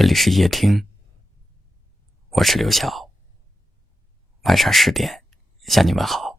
这里是夜听，我是刘晓。晚上十点向你问好。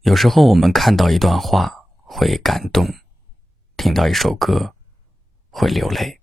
有时候我们看到一段话会感动，听到一首歌会流泪，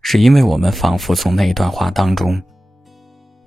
是因为我们仿佛从那一段话当中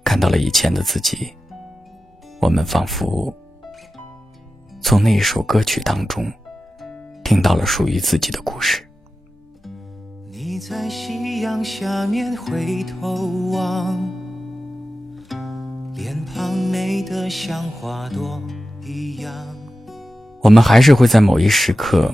看到了以前的自己。我们仿佛从那一首歌曲当中听到了属于自己的故事。你在夕阳下面回头望，脸庞美得像花朵一样。我们还是会在某一时刻，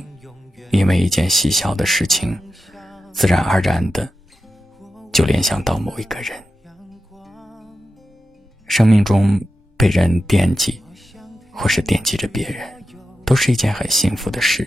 因为一件细小的事情，自然而然的就联想到某一个人。生命中。被人惦记，或是惦记着别人，都是一件很幸福的事。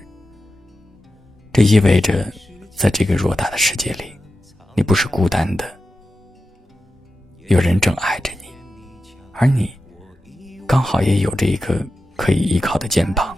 这意味着，在这个偌大的世界里，你不是孤单的，有人正爱着你，而你刚好也有着一个可以依靠的肩膀。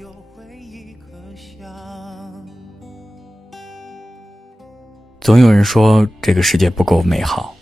总有人说这个世界不够美好，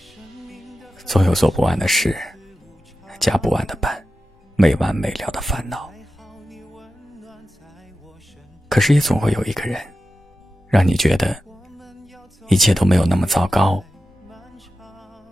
总有做不完的事。加不完的班，没完没了的烦恼。可是也总会有一个人，让你觉得一切都没有那么糟糕。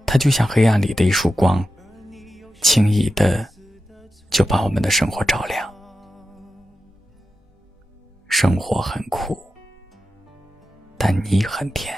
他就像黑暗里的一束光，轻易的就把我们的生活照亮。生活很苦，但你很甜。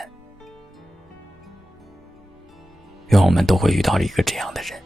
愿我们都会遇到一个这样的人。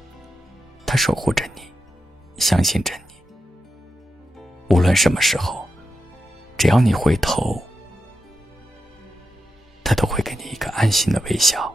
他守护着你，相信着你。无论什么时候，只要你回头，他都会给你一个安心的微笑。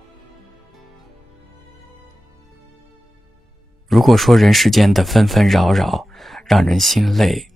如果说人世间的纷纷扰扰让人心累，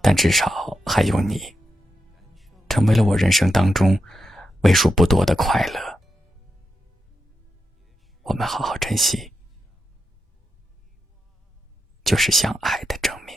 但至少还有你，成为了我人生当中为数不多的快乐。我们好好珍惜。就是相爱的证明。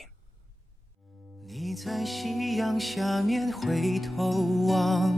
你在夕阳下面回头望，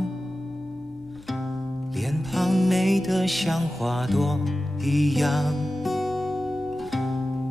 脸庞美得像花朵一样。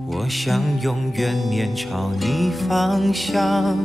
我想永远面朝你方向，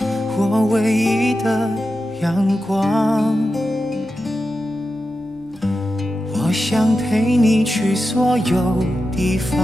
我唯一的阳光。我想陪你去所有地方。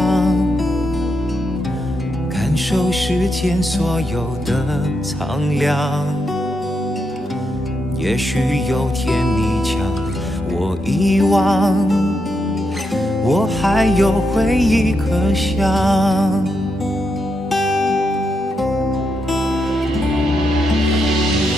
感受世间所有的苍凉，也许有天你将我遗忘，我还有回忆可想。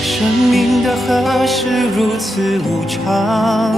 生命的河是如此无常，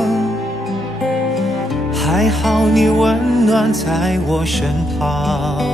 还好你温暖在我身旁。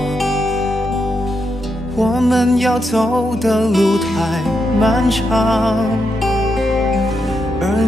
我们要走的路太漫长，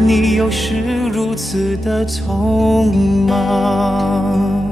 你又是如此的匆忙。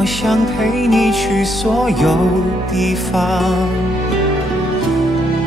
我想陪你去所有地方，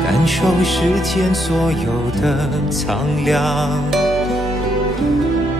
感受世间所有的苍凉。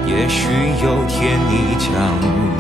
也许有天你将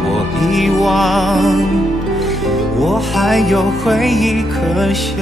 我遗忘，我还有回忆可想。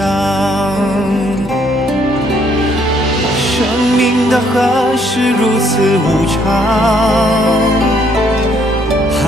生命的河是如此无常。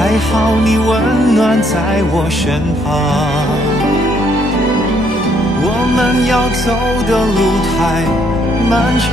还好你温暖在我身旁，我们要走的路太漫长，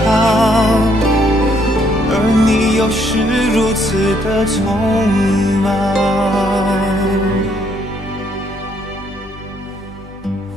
而你又是如此的匆忙，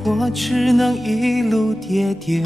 我只能一路跌跌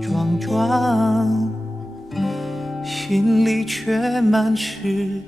撞撞，心里却满是。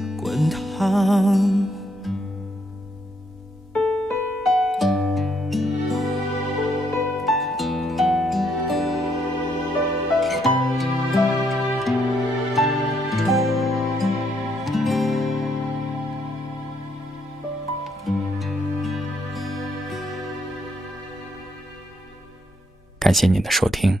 感谢您的收听，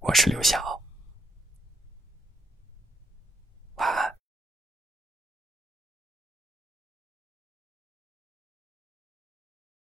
我是刘晓。